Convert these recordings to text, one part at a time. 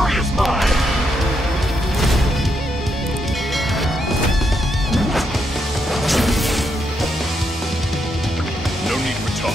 Victory is mine! No need for talk.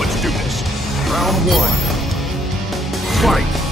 Let's do this. Round one. Fight!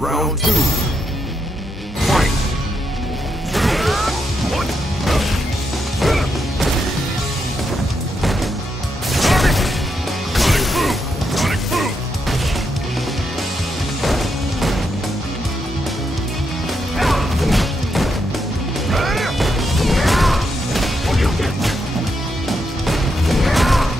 Round two.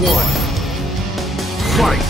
one. Fight!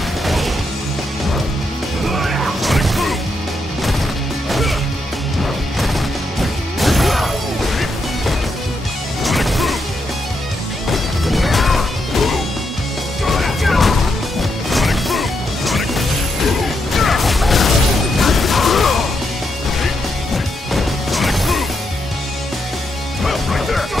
Right there!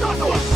Not the one!